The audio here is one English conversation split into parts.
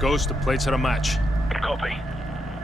Ghost, the plates are a match. Copy.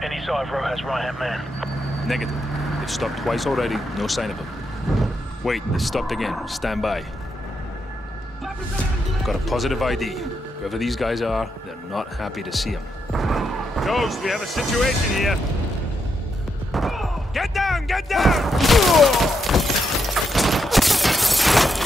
Any sign of Rojas right-hand man? Negative. They've stopped twice already, no sign of him. Wait, they stopped again. Stand by. Got a positive ID. Whoever these guys are, they're not happy to see him. Ghost, we have a situation here. Get down! Get down!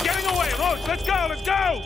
Getting away! Roach, let's go! Let's go!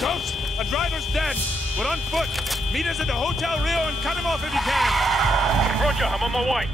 Ghost, a driver's dead. We're on foot. Meet us at the Hotel Rio and cut him off if you can. Roger, I'm on my way.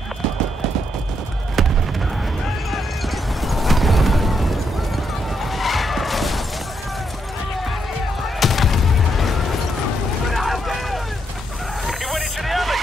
He went into the alley.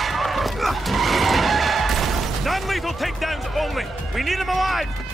Non-lethal takedowns only. We need him alive.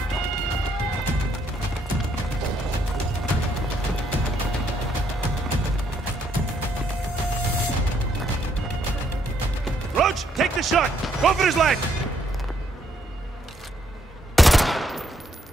Take the shot. Go for his leg.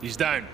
He's down.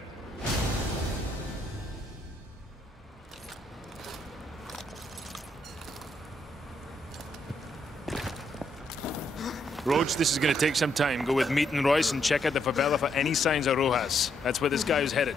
Roach, this is gonna take some time. Go with Meat and Royce and check out the favela for any signs of Rojas. That's where this guy is headed.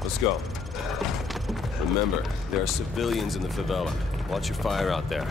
Let's go. Remember, there are civilians in the favela. Watch your fire out there.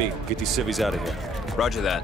Meat, get these civvies out of here. Roger that.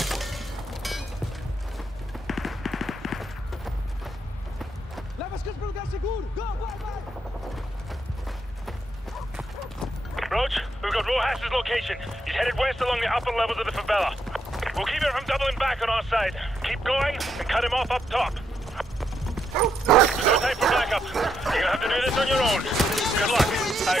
down. Good luck. I...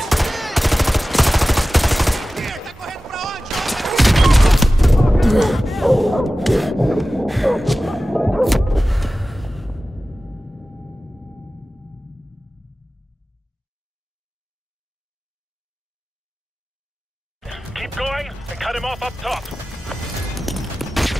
Keep going and cut him off up top.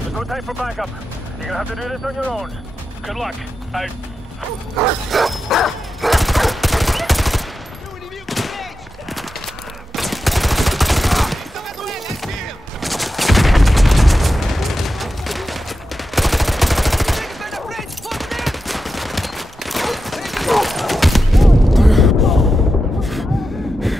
There's no time for backup. You're gonna have to do this on your own. Good luck. I...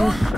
Oh.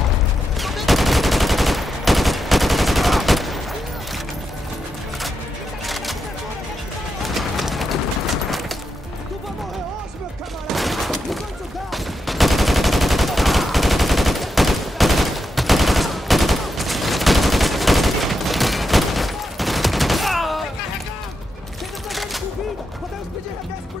Bem-vinda! Podemos pedir regresso por...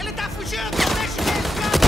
Ele tá fugindo! Deixe é ele, cara!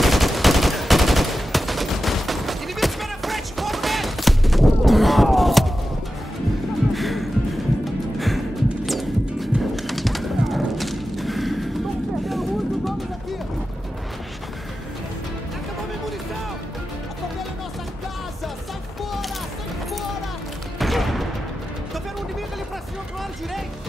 Inimigos para frente! Fogo nele!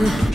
you.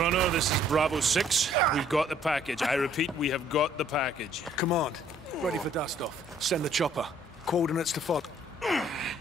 Runner, this is Bravo 6. We've got the package. I repeat, we have got the package. Command, ready for dust-off. Send the chopper. Coordinates to Fog.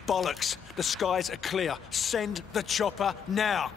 Bollocks! The skies are clear. Send the chopper now!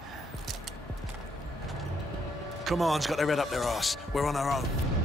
Command's got their head up their ass. We're on our own.